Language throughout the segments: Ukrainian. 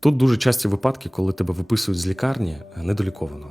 Тут дуже часті випадки, коли тебе виписують з лікарні е, недолікованого.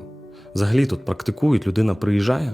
Взагалі тут практикують, людина приїжджає,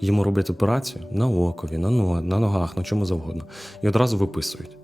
йому роблять операцію на окові, на, но- на ногах, на чому завгодно, і одразу виписують.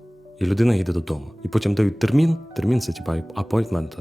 І людина їде додому. І потім дають термін. Термін це типа апойтмент,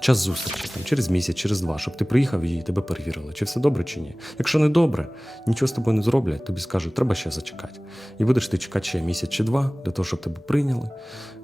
час зустрічі там, через місяць, через два, щоб ти приїхав і тебе перевірили, чи все добре, чи ні. Якщо не добре, нічого з тобою не зроблять, тобі скажуть, треба ще зачекати. І будеш ти чекати ще місяць чи два для того, щоб тебе прийняли.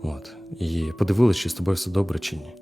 От, і подивилися, чи з тобою все добре, чи ні.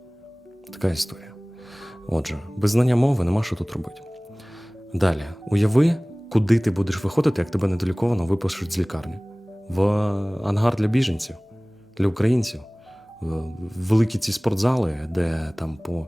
Така історія. Отже, без знання мови нема що тут робити. Далі, уяви, куди ти будеш виходити, як тебе недоліковано випишуть з лікарні. В ангар для біженців, для українців, великі ці спортзали, де там по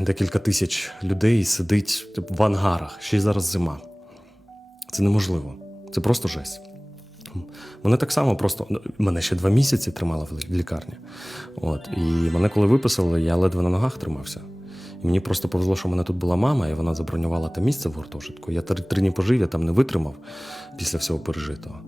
декілька тисяч людей сидить в ангарах, ще й зараз зима. Це неможливо. Це просто жесть. Мене так само просто ну, мене ще два місяці тримали в лікарні. От, і мене коли виписали, я ледве на ногах тримався. І мені просто повезло, що в мене тут була мама, і вона забронювала там місце в гуртожитку. Я три дні пожив, я там не витримав після всього пережитого.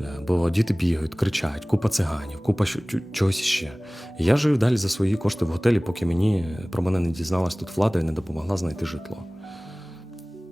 Е, Бо діти бігають, кричать, купа циганів, купа чогось ще. Я жив далі за свої кошти в готелі, поки мені е, про мене не дізналась тут влада і не допомогла знайти житло.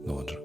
Отже.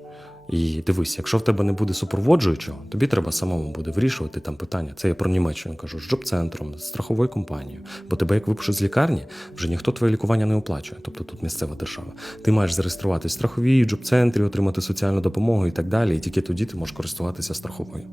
І дивись, якщо в тебе не буде супроводжуючого, тобі треба самому буде вирішувати там питання. Це я про Німеччину кажу, з джоб-центром, з страховою компанією. Бо тебе, як випишуть з лікарні, вже ніхто твоє лікування не оплачує, тобто тут місцева держава. Ти маєш зареєструватися в страховій, джоб-центрі, отримати соціальну допомогу і так далі. І тільки тоді ти можеш користуватися страховою.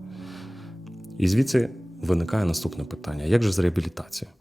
І звідси виникає наступне питання: як же з реабілітацією?